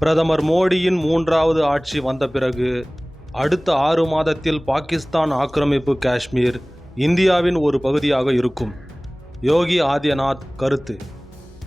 பிரதமர் மோடியின் மூன்றாவது ஆட்சி வந்த பிறகு அடுத்த ஆறு மாதத்தில் பாகிஸ்தான் ஆக்கிரமிப்பு காஷ்மீர் இந்தியாவின் ஒரு பகுதியாக இருக்கும். யோகி ஆதிநாத் கருத்து.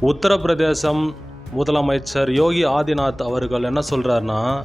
உத்தரப்பிரதேசம் முதலமைச்சர் யோகி ஆதிநாத் அவர்கள் என்ன சொல்கிறாருன்னா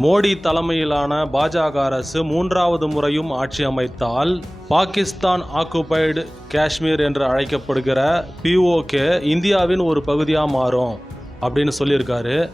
மோடி தலைமையிலான பாஜக அரசு மூன்றாவது முறையும் ஆட்சி அமைத்தால் பாகிஸ்தான் ஆக்குபைடு காஷ்மீர் என்று அழைக்கப்படுகிற பிஓகே இந்தியாவின் ஒரு பகுதியாக மாறும் அப்படின்னு சொல்லியிருக்காரு.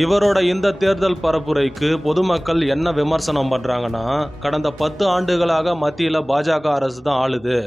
இவரோட இந்த தேர்தல் பரப்புரைக்கு பொதுமக்கள் என்ன விமர்சனம் பண்ணுறாங்கன்னா கடந்த பத்து ஆண்டுகளாக மத்தியில் பாஜக அரசு தான் ஆளுது.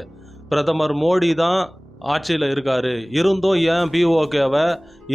பிரதமர் மோடி தான் ஆட்சியில் இருக்காரு. இருந்தும் ஏன் பிஓகேவை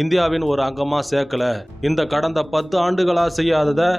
இந்தியாவின் ஒரு அங்கமாக சேர்க்கல? இந்த கடந்த பத்து ஆண்டுகளாக செய்யாததை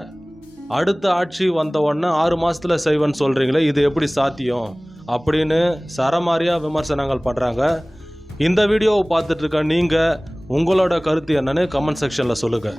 அடுத்த ஆட்சி வந்த உடனே ஆறு மாதத்தில் செய்வேன்னு சொல்கிறீங்களே இது எப்படி சாத்தியம்? அப்படின்னு சரமாரியாக விமர்சனங்கள் பண்ணுறாங்க இந்த வீடியோவை பார்த்துட்ருக்க நீங்கள் உங்களோட கருத்து என்னன்னு கமெண்ட் செக்ஷனில் சொல்லுங்கள்